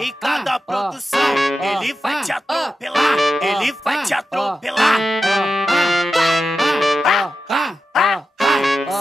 em cada produção. Ele vai te atropelar, ele vai te atropelar.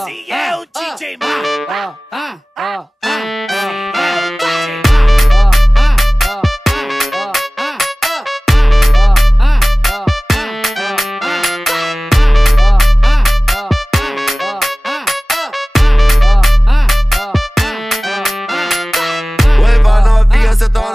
Se é o DJ Mar.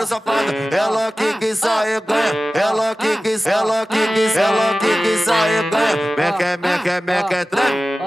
Tá safado. Ela que quis sair ganha. Ela que quis, ela que quis, ela que quis sair ganha. Meque, meque, meque, treque.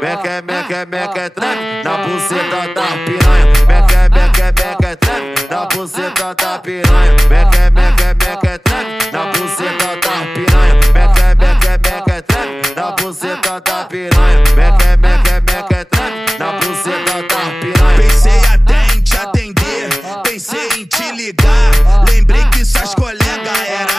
Meque, meque, meque, treque. Na buceta da piranha. Meque, meque, meque, treque. Na buceta da piranha. Meque, meque, meque, treque. Na buceta da piranha. Meque, meque, meque, treque. Na buceta da piranha.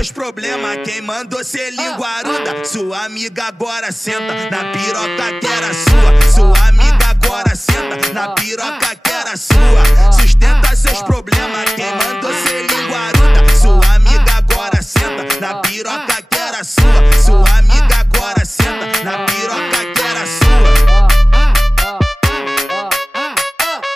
Seus problemas, quem mandou ser linguaruda? Sua amiga agora senta na piroca que era sua. Sua amiga agora senta na piroca que era sua. Sustenta seus problemas,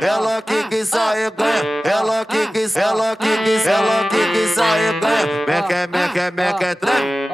Ela que quis sair ganha. Ela que quis, ela que quis, ela que quis sair ganha. Meque, meque, meque, treque.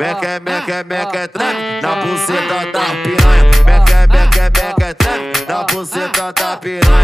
Meque, meque, meque, treque. Na buceta da piranha. Meque, meque, meque, treque. Na buceta da piranha.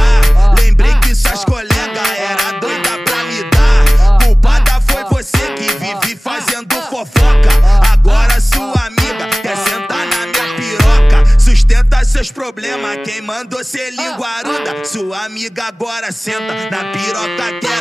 Te ligar. Lembrei que suas colegas era doida pra me dar. Culpada foi você que vive fazendo fofoca. Agora sua amiga quer sentar na minha piroca. Sustenta seus problemas, quem mandou ser linguaruda? Sua amiga agora senta na piroca que era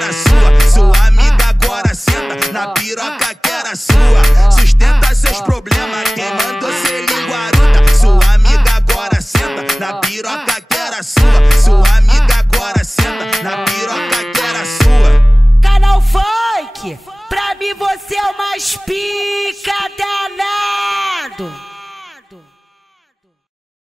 você é o mais pica danado.